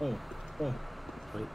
Oh, oh. Wait.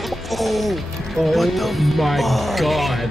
Oh What my fuck? god.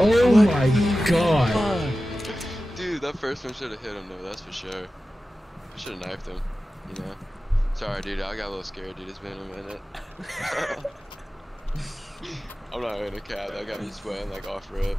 Oh What my god. fuck? Dude, that first one should have hit him though, that's for sure. I should have knifed him, you know? Sorry, dude, I got a little scared, dude. It's been a minute. I'm not in a cat. that got me sweating like off rip.